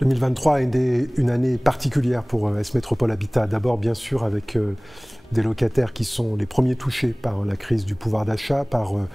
2023 a été une année particulière pour S Métropole Habitat. D'abord, bien sûr, avec des locataires qui sont les premiers touchés par la crise du pouvoir d'achat, par euh,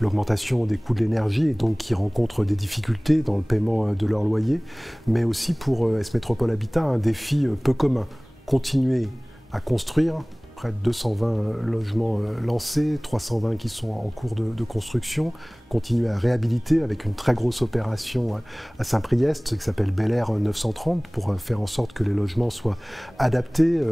l'augmentation des coûts de l'énergie et donc qui rencontrent des difficultés dans le paiement euh, de leur loyer, mais aussi pour euh, S Métropole Habitat un défi peu commun, continuer à construire près de 220 logements lancés, 320 qui sont en cours de, construction, continuer à réhabiliter avec une très grosse opération à Saint-Priest qui s'appelle Bel Air 930 pour faire en sorte que les logements soient adaptés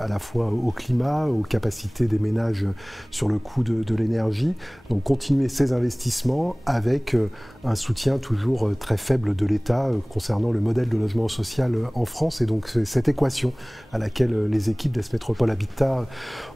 à la fois au climat, aux capacités des ménages sur le coût de, de l'énergie. Donc continuer ces investissements avec un soutien toujours très faible de l'État concernant le modèle de logement social en France. Et donc cette équation à laquelle les équipes d'Est Métropole Habitat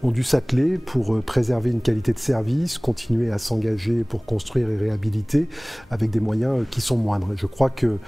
ont dû s'atteler pour euh, préserver une qualité de service, continuer à s'engager pour construire et réhabiliter avec des moyens euh, qui sont moindres. Je crois que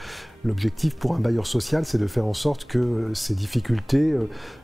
L'objectif pour un bailleur social, c'est de faire en sorte que euh, ces difficultés,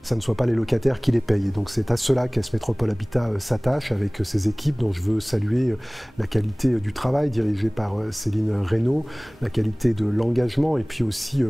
ça ne soit pas les locataires qui les payent. Et donc c'est à cela qu'Est Métropole Habitat s'attache avec ses équipes dont je veux saluer la qualité du travail dirigé par Céline Reynaud, la qualité de l'engagement et puis aussi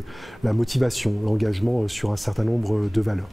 la motivation, l'engagement sur un certain nombre de valeurs.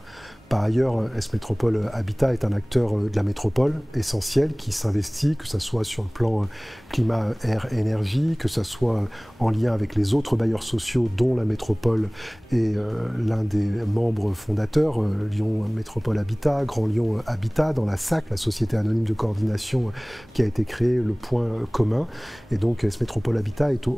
Par ailleurs, S Métropole Habitat est un acteur euh, de la métropole essentiel qui s'investit, que ce soit sur le plan euh, climat, air, énergie, que ce soit euh, en lien avec les autres bailleurs sociaux dont la métropole est l'un des membres fondateurs, Lyon Métropole Habitat, Grand Lyon Habitat, dans la SAC, la Société Anonyme de Coordination qui a été créée, le point commun. Et donc S Métropole Habitat est au,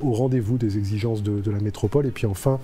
rendez-vous des exigences de, de, la métropole. Et puis enfin,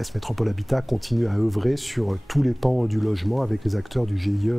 S Métropole Habitat continue à œuvrer sur tous les pans du logement avec les acteurs du GIE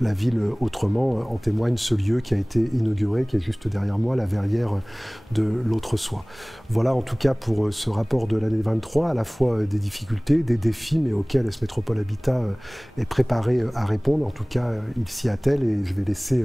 La Ville Autrement. En témoigne ce lieu qui a été inauguré, qui est juste derrière moi, la verrière de l'autre soi. Voilà en tout cas pour ce rapport de l'année 23, à la fois des difficultés, des défis, mais auxquels S Métropole Habitat est préparé à répondre. En tout cas, il s'y attelle et je vais laisser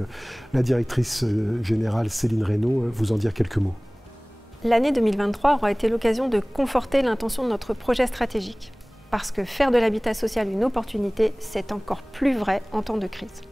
la directrice générale Céline Reynaud vous en dire quelques mots. L'année 2023 aura été l'occasion de conforter l'intention de notre projet stratégique parce que faire de l'habitat social une opportunité, c'est encore plus vrai en temps de crise.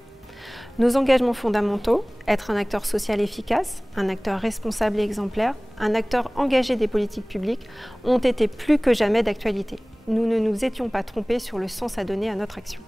Nos engagements fondamentaux, être un acteur social efficace, un acteur responsable et exemplaire, un acteur engagé des politiques publiques, ont été plus que jamais d'actualité. Nous ne nous étions pas trompés sur le sens à donner à notre action.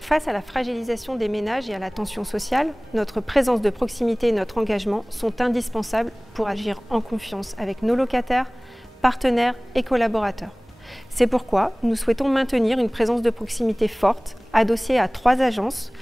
Face à la fragilisation des ménages et à la tension sociale, notre présence de proximité et notre engagement sont indispensables pour agir en confiance avec nos locataires, partenaires et collaborateurs. C'est pourquoi nous souhaitons maintenir une présence de proximité forte, adossée à trois agences,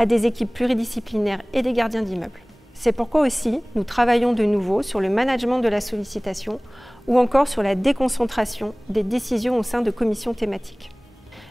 à des équipes pluridisciplinaires et des gardiens d'immeubles. C'est pourquoi aussi nous travaillons de nouveau sur le management de la sollicitation ou encore sur la déconcentration des décisions au sein de commissions thématiques.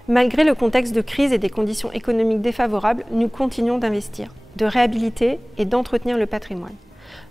Malgré le contexte de crise et des conditions économiques défavorables, nous continuons d'investir, de réhabiliter et d'entretenir le patrimoine.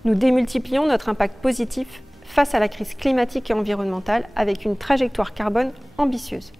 Nous démultiplions notre impact positif face à la crise climatique et environnementale avec une trajectoire carbone ambitieuse.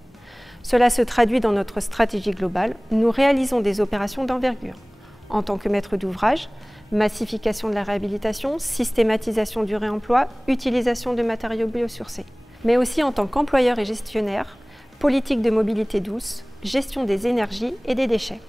Cela se traduit dans notre stratégie globale. Nous réalisons des opérations d'envergure. En tant que maître d'ouvrage, massification de la réhabilitation, systématisation du réemploi, utilisation de matériaux biosourcés. Mais aussi en tant qu'employeur et gestionnaire, politique de mobilité douce, gestion des énergies et des déchets.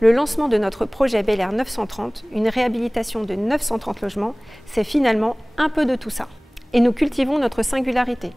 Le lancement de notre projet Bel Air 930, une réhabilitation de 930 logements, c'est finalement un peu de tout ça. Et nous cultivons notre singularité.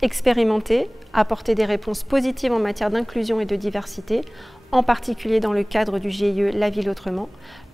Expérimenter, apporter des réponses positives en matière d'inclusion et de diversité, en particulier dans le cadre du GIE La Ville Autrement,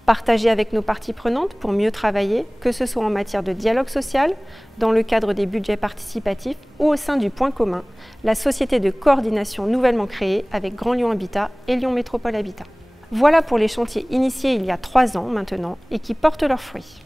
partager avec nos parties prenantes pour mieux travailler, que ce soit en matière de dialogue social, dans le cadre des budgets participatifs ou au sein du Point commun, la société de coordination nouvellement créée avec Grand Lyon Habitat et Lyon Métropole Habitat. Voilà pour les chantiers initiés il y a trois ans maintenant et qui portent leurs fruits.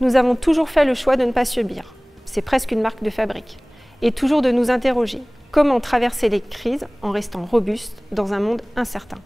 Nous avons toujours fait le choix de ne pas subir. C'est presque une marque de fabrique. Et toujours de nous interroger. Comment traverser les crises en restant robuste dans un monde incertain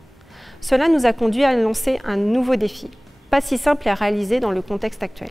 Cela nous a conduit à lancer un nouveau défi, pas si simple à réaliser dans le contexte actuel.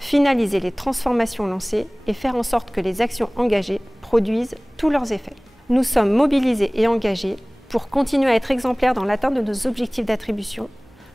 Finaliser les transformations lancées et faire en sorte que les actions engagées produisent tous leurs effets. Nous sommes mobilisés et engagés pour continuer à être exemplaires dans l'atteinte de nos objectifs d'attribution,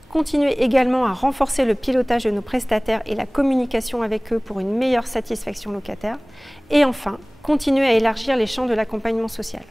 continuer également à renforcer le pilotage de nos prestataires et la communication avec eux pour une meilleure satisfaction locataire, et enfin, continuer à élargir les champs de l'accompagnement social.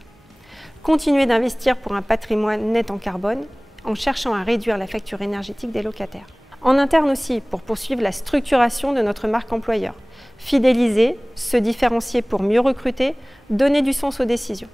Continuer d'investir pour un patrimoine net en carbone en cherchant à réduire la facture énergétique des locataires. En interne aussi, pour poursuivre la structuration de notre marque employeur. Fidéliser, se différencier pour mieux recruter, donner du sens aux décisions.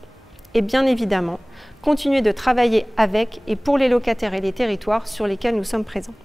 Et bien évidemment, continuer de travailler avec et pour les locataires et les territoires sur lesquels nous sommes présents.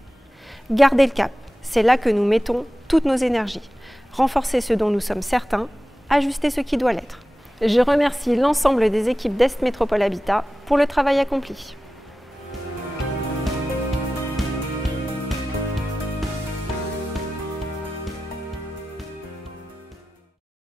Garder le cap, c'est là que nous mettons toutes nos énergies. Renforcer ce dont nous sommes certains, ajuster ce qui doit l'être. Je remercie l'ensemble des équipes d'Est Métropole Habitat pour le travail accompli.